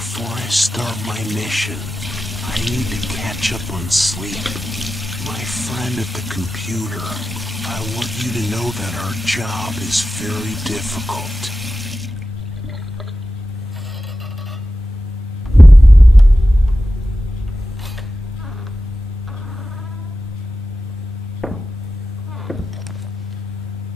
Before I start my mission, I need to catch up on sleep. My friend at the computer, I want you to know that our job is very difficult.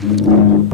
Thank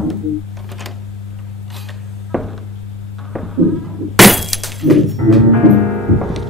you.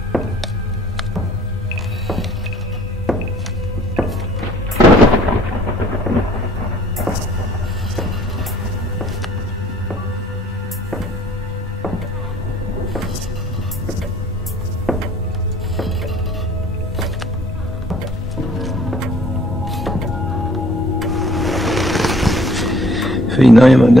فإناي مدى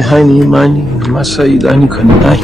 هاني ماني ما سيداني كناي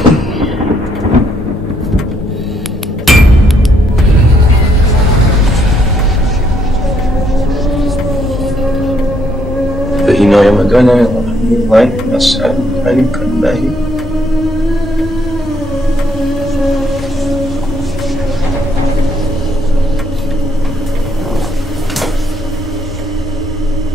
فإناي مدى هاني ما سيداني كناي